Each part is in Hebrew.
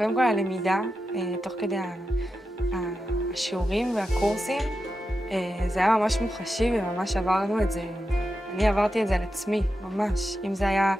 קודם כל הלמידה, אה, תוך כדי השיעורים והקורסים, אה, זה היה ממש מוחשי וממש עברנו את זה. אני עברתי את זה על עצמי, ממש. אם זה היה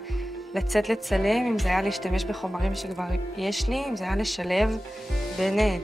לצאת לצלם, אם זה היה להשתמש בחומרים שכבר יש לי, אם זה היה לשלב בין אה,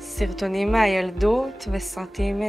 סרטונים מהילדות וסרטים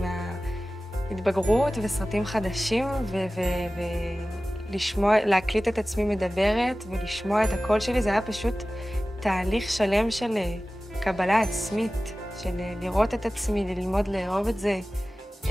מההתבגרות וסרטים חדשים, ולשמוע, להקליט את עצמי מדברת ולשמוע את הקול שלי, זה היה פשוט תהליך שלם של קבלה עצמית. של אה, לראות את עצמי, ללמוד לאהוב את זה, אה,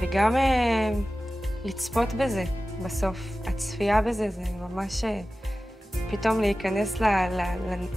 וגם אה, לצפות בזה בסוף. הצפייה בזה זה ממש פתאום להיכנס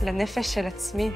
לנפש של עצמי.